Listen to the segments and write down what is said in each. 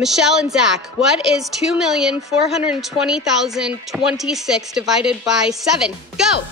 Michelle and Zach, what is 2,420,026 divided by 7? Go! Um,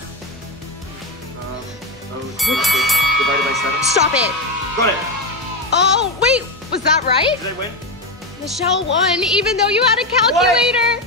oh, divided by seven. Stop it! Got it. Oh, wait, was that right? Did I win? Michelle won, even though you had a calculator. What?